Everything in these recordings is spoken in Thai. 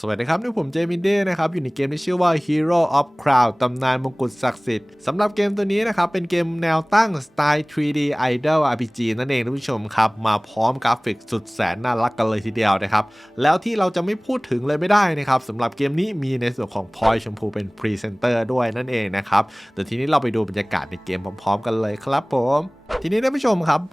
สวัสดีครับนี่ผมเจมินเด้นะครับ อยู่ในเกมที่ชื่อว่า Hero of Cloud ตำนานมงกุฎศักดิ์สิทธิ์สำหรับเกมตัวนี้นะครับ เป็นเกมแนวตั้งสไตล์ 3D Idol RPG นั่นเองท่านผู้ชมครับ มาพร้อมกราฟิกสุดแสนน่ารักกันเลยทีเดียวนะครับ แล้วที่เราจะไม่พูดถึงเลยไม่ได้นะครับสำหรับเกมนี้มีในส่วนของพอยชมพูเป็นพรีเซนเตอร์ด้วยนั่นเองนะครับแต่ทีนี้เราไปดูบรรยากาศในเกมพร้อมๆ กันเลยครับผม ทีนี้ท่านผู้ชมครับเ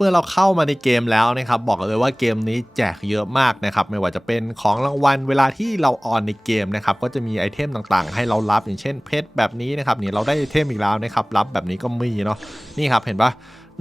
มื่อเราเข้ามาในเกมแล้วนะครับบอกเลยว่าเกมนี้แจกเยอะมากนะครับไม่ว่าจะเป็นของรางวัลเวลาที่เราออนในเกมนะครับก็จะมีไอเทมต่างๆ ให้เรารับอย่างเช่นเพชรแบบนี้นะครับนี่เราได้ไอเทมอีกแล้วนะครับรับแบบนี้ก็มีเนาะนี่ครับเห็นปะ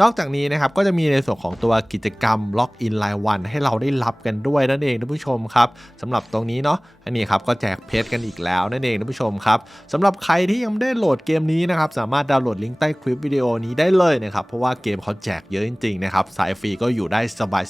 นอกจากนี้นะครับก็จะมีในส่วนของตัวกิจกรรมล็อกอินรายวัน ให้เราได้รับกันด้วยนั่นเองท่านผู้ชมครับสำหรับตรงนี้เนาะอันนี้ครับก็แจกเพชรกันอีกแล้วนั่นเองท่านผู้ชมครับสำหรับใครที่ยังไม่ได้โหลดเกมนี้นะครับสามารถดาวน์โหลดลิงก์ใต้คลิปวิดีโอนี้ได้เลยนะครับเพราะว่าเกมเขาแจกเยอะจริงๆนะครับสายฟรีก็อยู่ได้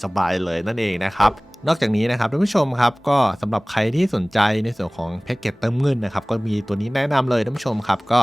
สบายๆเลยนั่นเองนะครับนอกจากนี้นะครับท่านผู้ชมครับก็สำหรับใครที่สนใจในส่วนของแพ็กเกจเติมเงินนะครับก็มีตัวนี้แนะนำเลยท่านผู้ชมครับก็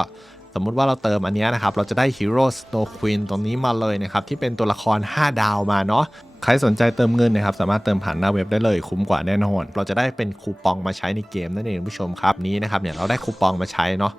สมมุติว่าเราเติมอันนี้นะครับ เราจะได้ฮีโร่สโนว์ควีนตรงนี้มาเลยนะครับ ที่เป็นตัวละคร 5 ดาวมาเนาะใครสนใจเติมเงินนะครับ สามารถเติมผ่านหน้าเว็บได้เลยคุ้มกว่าแน่นอน เราจะได้เป็นคูปองมาใช้ในเกมนั่นเองท่านผู้ชมครับนี้นะครับเนี่ยเราได้คูปองมาใช้เนาะ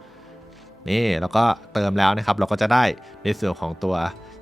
นี่แล้วก็เติมแล้วนะครับ เราก็จะได้ในส่วนของตัว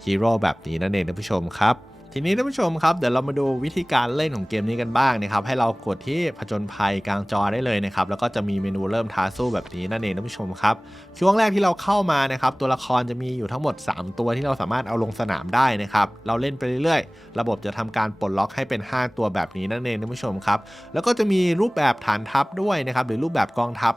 ฮีโร่แบบนี้นั่นเองท่านผู้ชมครับ ทีนี้ท่านผู้ชมครับเดี๋ยวเรามาดูวิธีการเล่นของเกมนี้กันบ้างนะครับให้เรากดที่ผจญภัยกลางจอได้เลยนะครับแล้วก็จะมีเมนูเริ่มท้าสู้แบบนี้นั่นเองท่านผู้ชมครับช่วงแรกที่เราเข้ามานะครับตัวละครจะมีอยู่ทั้งหมด 3 ตัวที่เราสามารถเอาลงสนามได้นะครับเราเล่นไปเรื่อยๆ ระบบจะทำการปลดล็อกให้เป็น 5 ตัวแบบนี้นั่นเองท่านผู้ชมครับแล้วก็จะมีรูปแบบฐานทัพด้วยนะครับหรือรูปแบบกองทัพ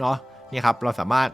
เนาะนี่ครับเราสามารถ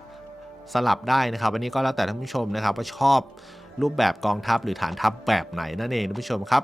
สลับได้นะครับอันนี้ก็แล้วแต่ท่านผู้ชมนะครับว่าชอบ รูปแบบกองทัพหรือฐานทัพแบบไหนนั่นเองท่านผู้ชมครับ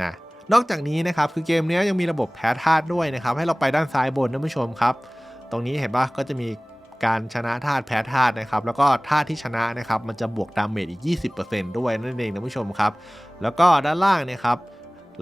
นะนอกจากนี้นะครับคือเกมนี้ยังมีระบบแพ้ธาตุด้วยนะครับ ให้เราไปด้านซ้ายบนท่านผู้ชมครับ ตรงนี้เห็นปะก็จะมีการชนะธาตุแพ้ธาตุนะครับ แล้วก็ธาตุที่ชนะนะครับมันจะบวกดาเมจอีก 20%ด้วยนั่นเองท่านผู้ชมครับ แล้วก็ด้านล่างเนะครับ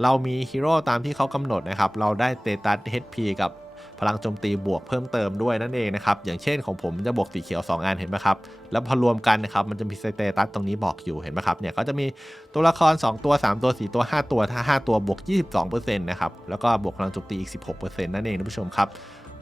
เรามีฮีโร่ตามที่เขากำหนดนะครับ เราได้เตตัส HP กับ พลังโจมตีบวกเพิ่มเติมด้วยนั่นเองนะครับ อย่างเช่นของผมจะบวกสีเขียว 2 อันเห็นไหมครับ แล้วพอรวมกันนะครับ มันจะมีสเตตัสตรงนี้บอกอยู่เห็นไหมครับ เนี่ยก็จะมีตัวละคร 2 ตัว 3 ตัว 4 ตัว 5 ตัว ถ้า 5 ตัวบวก 22%นะครับ แล้วก็บวกพลังโจมตีอีก 16%นั่นเองท่านผู้ชมครับ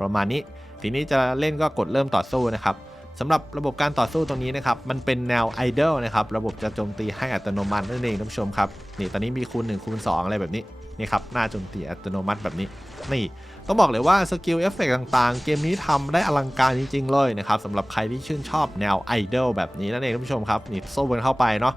ประมาณนี้ ทีนี้จะเล่นก็กดเริ่มต่อสู้นะครับสำหรับระบบการต่อสู้ตรงนี้นะครับ มันเป็นแนวไอดอลนะครับ ระบบจะโจมตีให้อัตโนมัตินั่นเองท่านผู้ชมครับ นี่ตอนนี้มีคูณ1คูณ2 อะไรแบบนี้ นี่ครับหน้าโจมตีอัตโนมัติแบบนี้นี่ต้องบอกเลยว่าสกิลเอฟเฟกต่างๆ เกมนี้ทำได้อลังการจริง ๆ เลยนะครับสำหรับใครที่ชื่นชอบแนวไอดอลแบบนี้นั่นเองท่านผู้ชมครับนี่โซ่บนเข้าไปเนาะ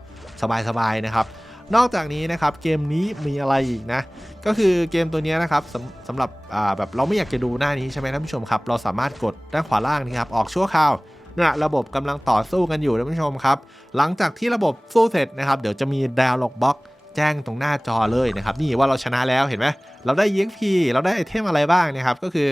สบายๆนะครับนอกจากนี้นะครับเกมนี้มีอะไรอีกนะ ก็คือเกมตัวนี้นะครับสำสำหรับอ่าแบบเราไม่อยากจะดูหน้านี้ใช่ไหมท่านผู้ชมครับ เราสามารถกดด้านขวาล่างนี่ครับออกชั่วคราวนะระบบกำลังต่อสู้กันอยู่ท่านผู้ชมครับ หลังจากที่ระบบสู้เสร็จนะครับ เดี๋ยวจะมีดาวล็อกบ็อก แจ้งตรงหน้าจอเลยนะครับนี่ว่าเราชนะแล้วเห็นไหมเราได้ EXP เราได้ไอเทมอะไรบ้างนะครับก็คือ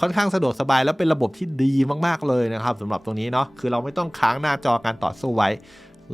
ค่อนข้างสะดวกสบายแล้วเป็นระบบที่ดีมากๆเลยนะครับสำหรับตรงนี้เนาะคือเราไม่ต้องค้างหน้าจอการต่อสู้ไว้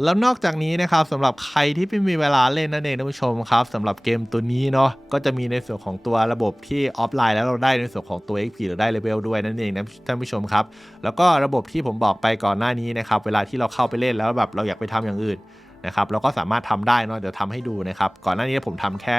แล้วนอกจากนี้นะครับสำหรับใครที่ไม่มีเวลาเล่นนั่นเองท่านผู้ชมครับสำหรับเกมตัวนี้เนาะก็จะมีในส่วนของตัวระบบที่ออฟไลน์ แล้วเราได้ในส่วนของตัว XP หรือได้เลเวลด้วยนั่นเองนะท่านผู้ชมครับ แล้วก็ระบบที่ผมบอกไปก่อนหน้านี้นะครับเวลาที่เราเข้าไปเล่นแล้วแบบเราอยากไปทำอย่างอื่น นะครับเราก็สามารถทำได้เนาะเดี๋ยวทำให้ดูนะครับ ก่อนหน้านี้ผมทำแค่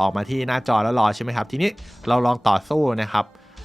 ออกมาที่หน้าจอแล้วรอใช่ไหมครับ ทีนี้เราลองต่อสู้นะครับ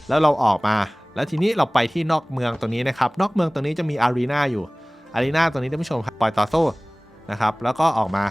แล้วเราออกมา แล้วทีนี้เราไปที่นอกเมืองตรงนี้นะครับ นอกเมืองตรงนี้จะมีอารีนาอยู่ อารีนาตรงนี้ท่านผู้ชมครับปล่อยต่อสู้นะครับ แล้วก็ออกมา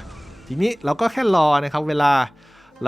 ทีนี้เราก็แค่รอนะครับ เวลา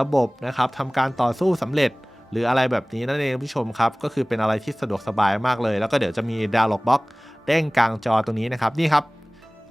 ระบบนะครับทำการต่อสู้สำเร็จหรืออะไรแบบนี้นั่นเองผู้ชมครับ ก็คือเป็นอะไรที่สะดวกสบายมากเลย แล้วก็เดี๋ยวจะมีดาวล็อกบ็อกเด้งกลางจอตรงนี้นะครับ นี่ครับ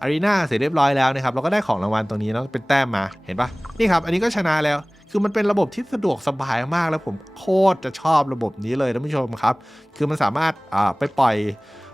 อารีนาเสร็จเรียบร้อยแล้วนะครับเราก็ได้ของรางวัลตรงนี้แล้วเป็นแต้มมาเห็นปะนี่ครับ อันนี้ก็ชนะแล้ว คือมันเป็นระบบที่สะดวกสบายมากแล้วผมโคตรจะชอบระบบนี้เลยท่านผู้ชมครับ คือมันสามารถอ่าไปปล่อย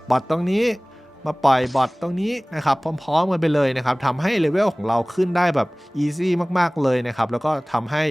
บอทตรงนี้ มาปล่อยบอทตรงนี้นะครับพร้อมๆกันไปเลยนะครับทำให้เลเวลของเราขึ้นได้แบบอีซี่มากๆเลยนะครับแล้วก็ทำให้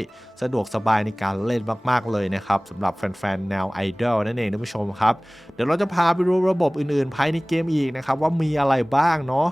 สะดวกสบายในการเล่นมากๆเลยนะครับสำหรับแฟนๆแนวไอดอลนั่นเองท่านผู้ชมครับ เดี๋ยวเราจะพาไปดูระบบอื่นๆภายในเกมอีกนะครับว่ามีอะไรบ้างเนาะ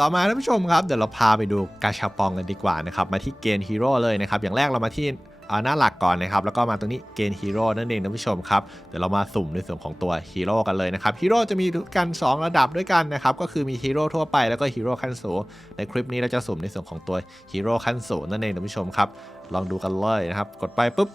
ต่อมาท่านผู้ชมครับ เดี๋ยวเราพาไปดูกาชาปองกันดีกว่านะครับ มาที่เกณฑ์ฮีโร่เลยนะครับ อย่างแรกเรามาที่เอาหน้าหลักก่อนนะครับ แล้วก็มาตรงนี้เกณฑ์ฮีโร่นั่นเองท่านผู้ชมครับ เดี๋ยวเรามาสุ่มในส่วนของตัวฮีโร่กันเลยนะครับ ฮีโร่จะมีกัน 2 ระดับด้วยกันนะครับ ก็คือมีฮีโร่ทั่วไปแล้วก็ฮีโร่ขั้นสูง ในคลิปนี้เราจะสุ่มในส่วนของตัวฮีโร่ขั้นสูงนั่นเองท่านผู้ชมครับ ลองดูกันเลยนะครับ กดไปปุ๊บ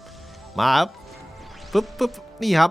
มาปุ๊บปุ๊บนี่ครับ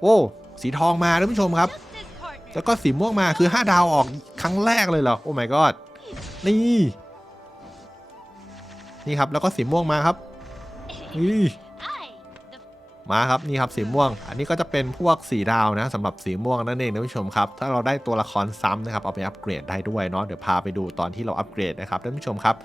โอ้ สีทองมาท่านผู้ชมครับ แล้วก็สีม่วงมาคือ 5 ดาวออกครั้งแรกเลยเหรอ โอ้ my god นี่ นี่ครับแล้วก็สีม่วงมาครับนี่มาครับนี่ครับสีม่วง อันนี้ก็จะเป็นพวกสีดาวนะสำหรับสีม่วงนั่นเองท่านผู้ชมครับถ้าเราได้ตัวละครซ้ำนะครับเอาไปอัปเกรดได้ด้วยเนาะเดี๋ยวพาไปดูตอนที่เราอัปเกรดนะครับท่านผู้ชมครับ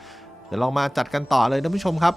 เดี๋ยวเรามาจัดกันต่อเลยท่านผู้ชมครับ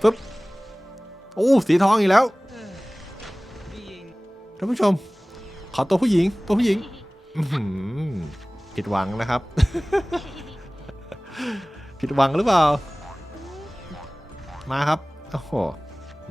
ฟึบโอ้สีทองอีกแล้วท่านผู้ชม ขอตัวผู้หญิง ตัวผู้หญิงผิดหวังนะครับ ผิดหวังหรือเปล่า มาครับ โอ้โห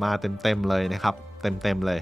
มาเต็มๆเลยนะครับ เต็มๆเลย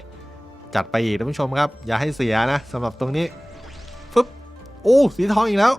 จัดไปอีกท่านผู้ชมครับ อย่าให้เสียนะสำหรับตรงนี้ฟึบโอ้สีทองอีกแล้ว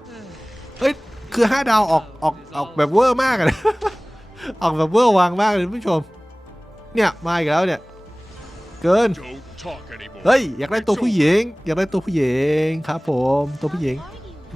เฮ้ยคือ5ดาวออกออกออกแบบเวอร์มากอะออกแบบเวอร์วางมากเลยท่านผู้ชม เนี่ยมาอีกแล้วเนี่ย เกิน Don't talk anymore. เฮ้ย อยากได้ตัวผู้หญิง อยากได้ตัวผู้หญิงครับ ผมตัวผู้หญิง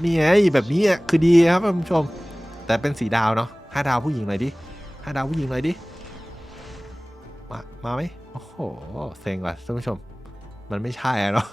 นี่ไงแบบนี้อะคือดีครับท่านผู้ชม แต่เป็นสีดาวเนาะห้าดาวผู้หญิงหน่อยดิห้าดาวผู้หญิงหน่อยดิมามาไหมโอ้โหเซ็งว่ะท่านผู้ชม มันไม่ใช่อะเนาะ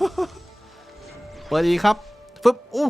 เปิดอีกครับฟึบอู้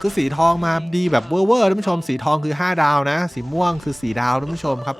คือสีทองมาดีแบบเวอร์เวอร์ท่านผู้ชม สีทองคือ 5 ดาวนะ สีม่วงคือสีดาวท่านผู้ชมครับ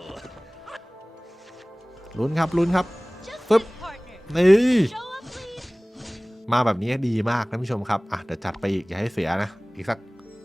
ลุ้นครับลุ้นครับ Just F ึบ this partner. นี่ Show up, please. มาแบบนี้ดีมากท่านผู้ชมครับอะเดี๋ยวจัดไปอีกอย่าให้เสียนะ อีกสัก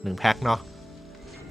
หนึ่งแพ็คเนาะ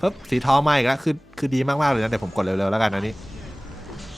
ปึ๊บสีทองมาอีกแล้วคือคือดีมากๆเลยนะเดี๋ยวผมกดเร็วๆแล้วกันอันนี้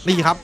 นี่ครับ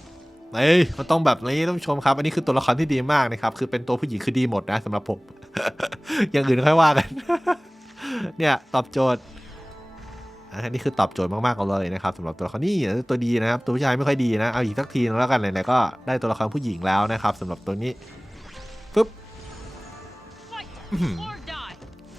เอ้ยมันต้องแบบนี้ท่านผู้ชมครับ อันนี้คือตัวละครที่ดีมากนะครับ คือเป็นตัวผู้หญิงคือดีหมดนะสำหรับผม อย่างอื่นค่อยว่ากัน เนี่ยตอบโจทย์ อันนี้คือตอบโจทย์มากๆเลยนะครับสำหรับตัวละครนี่ตัวดีนะครับ ตัวผู้ชายไม่ค่อยดีนะเอาอีกสักทีแล้วกันไหนๆก็ได้ตัวละครผู้หญิงแล้วนะครับสำหรับตัวนี้ Fight Mhm. or die.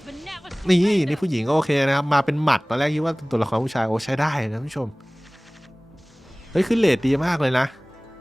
Vanilla นี่นี่ผู้หญิงก็โอเคนะครับ มาเป็นหมัดตอนแรกคิดว่าตัวละครผู้ชายโอ้ใช้ได้นะท่านผู้ชมเฮ้ยขึ้นเลทดีมากเลยนะ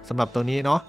สำหรับตัวนี้เนาะ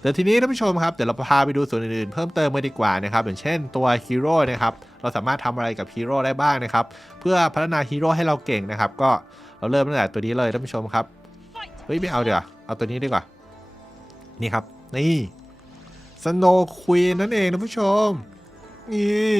แต่ทีนี้ท่านผู้ชมครับเดี๋ยวเราพาไปดูส่วนอื่นๆเพิ่มเติมมาดีกว่านะครับอย่างเช่นตัวฮีโร่นะครับเราสามารถทำอะไรกับฮีโร่ได้บ้างนะครับเพื่อพัฒนาฮีโร่ให้เราเก่งนะครับก็เราเริ่มตั้งแต่ตัวนี้เลยท่านผู้ชมครับเฮ้ยไม่เอาเดี๋ยวเอาตัวนี้ดีกว่านี่ครับนี่สโนควีนนั่นเองท่านผู้ชมนี่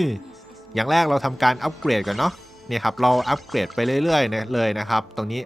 อย่างแรกเราทำการอัปเกรดก่อนเนาะนี่ครับเราอัปเกรดไปเรื่อยๆเลยนะครับ ตรงนี้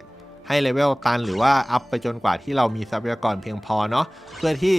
ให้เลเวลตันหรือว่าอัพไปจนกว่าที่เรามีทรัพยากรเพียงพอเนาะเพื่อที่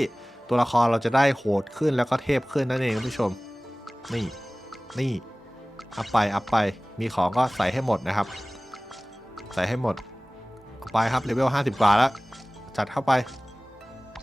ตัวละครเราจะได้โหดขึ้นแล้วก็เทพขึ้นนั่นเองท่านผู้ชม นี่นี่อัพไปอัพไปมีของก็ใส่ให้หมดนะครับ ใส่ให้หมดไปครับเลเวล50 กว่าแล้ว จัดเข้าไป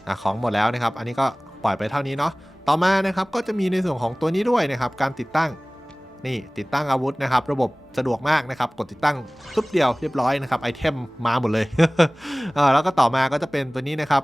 อะของหมดแล้วนะครับ อันนี้ก็ปล่อยไปเท่านี้เนาะต่อมานะครับก็จะมีในส่วนของตัวนี้ด้วยนะครับ การติดตั้งนี่ติดตั้งอาวุธนะครับ ระบบสะดวกมากนะครับ กดติดตั้งปุ๊บเดียวเรียบร้อยนะครับไอเทมมาหมดเลยแล้วก็ต่อมาก็จะเป็นตัวนี้นะครับ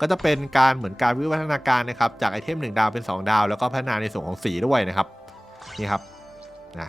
ก็จะเป็นการเหมือนการวิวัฒนาการนะครับจากไอเทม1ดาวเป็น 2 ดาว แล้วก็พัฒนาในส่วนของสีด้วยนะครับนี่ครับนะ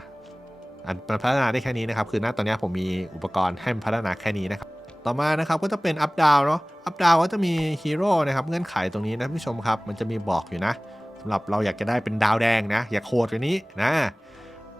อันมันพัฒนาได้แค่นี้นะครับ คือณตอนนี้ผมมีอุปกรณ์ให้มันพัฒนาแค่นี้นะครับต่อมานะครับก็จะเป็นอัพดาวเนาะอัพดาวก็จะมีฮีโร่นะครับเงื่อนไขตรงนี้นะท่านผู้ชมครับ มันจะมีบอกอยู่นะสำหรับเราอยากจะได้เป็นดาวแดงนะ อยากโหดกว่านี้นะ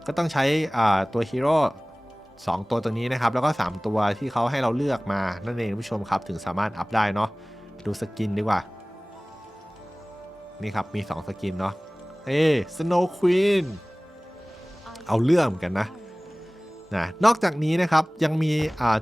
ก็ต้องใช้ตัวฮีโร่สองตัวตัวนี้นะครับ แล้วก็ 3 ตัวที่เขาให้เราเลือกมานั่นเองท่านผู้ชมครับ ถึงสามารถอัพได้เนาะ ดูสกินดีกว่า นี่ครับมี 2 สกินเนาะ เอ้สโนว์ควีนเอาเรื่องเหมือนกันนะนะนอกจากนี้นะครับยังมี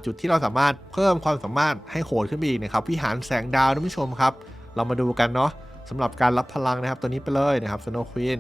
จุดที่เราสามารถเพิ่มความสามารถให้โหดขึ้นไปอีกนะครับวิหารแสงดาวท่านผู้ชมครับ เรามาดูกันเนาะสำหรับการรับพลังนะครับตัวนี้ไปเลยนะครับสโนว์ควีน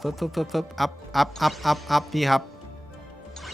ฟึบฟึบฟึบฟึบอัพอัพอัพอัพอัพนี่ครับ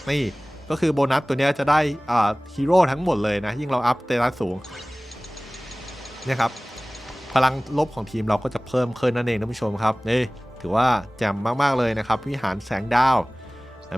นี่ก็คือโบนัสตัวนี้จะได้ฮีโร่ทั้งหมดเลยนะยิ่งเราอัพเตตัสสูง นี่ยครับ พลังลบของทีมเราก็จะเพิ่มขึ้นนั่นเองท่านผู้ชมครับนี่ถือว่าแจ่มมากๆเลยนะครับ วิหารแสงดาว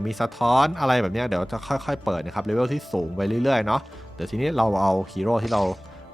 มีสะท้อนอะไรแบบนี้เดี๋ยวจะค่อยๆ เปิดนะครับเลเวลที่สูงไปเรื่อยๆเนาะเดี๋ยวทีนี้เราเอาฮีโร่ที่เรา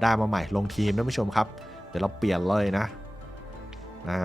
ได้มาใหม่ลงทีมท่านผู้ชมครับ เดี๋ยวเราเปลี่ยนเลยนะอ่า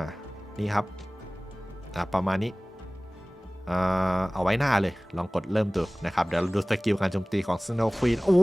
นี่ครับอ่าประมาณนี้อ่าเอาไว้หน้าเลยลองกดเริ่มดูนะครับ เดี๋ยวเราดูสกิลการโจมตีของ Snow Queen โอ้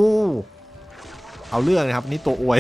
เอาเรื่องนะครับ นี่ตัวอวย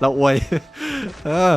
เราอวยเออ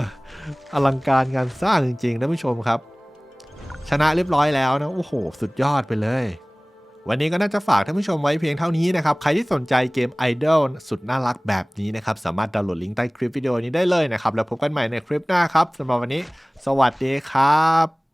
อลังการงานสร้างจริงๆท่านผู้ชมครับ ชนะเรียบร้อยแล้วนะโอ้โห สุดยอดไปเลย วันนี้ก็น่าจะฝากท่านผู้ชมไว้เพียงเท่านี้นะครับ ใครที่สนใจเกม Idol สุดน่ารักแบบนี้นะครับ สามารถดาวน์โหลดลิงก์ใต้คลิปวิดีโอนี้ได้เลยนะครับ แล้วพบกันใหม่ในคลิปหน้าครับสำหรับวันนี้ สวัสดีครับ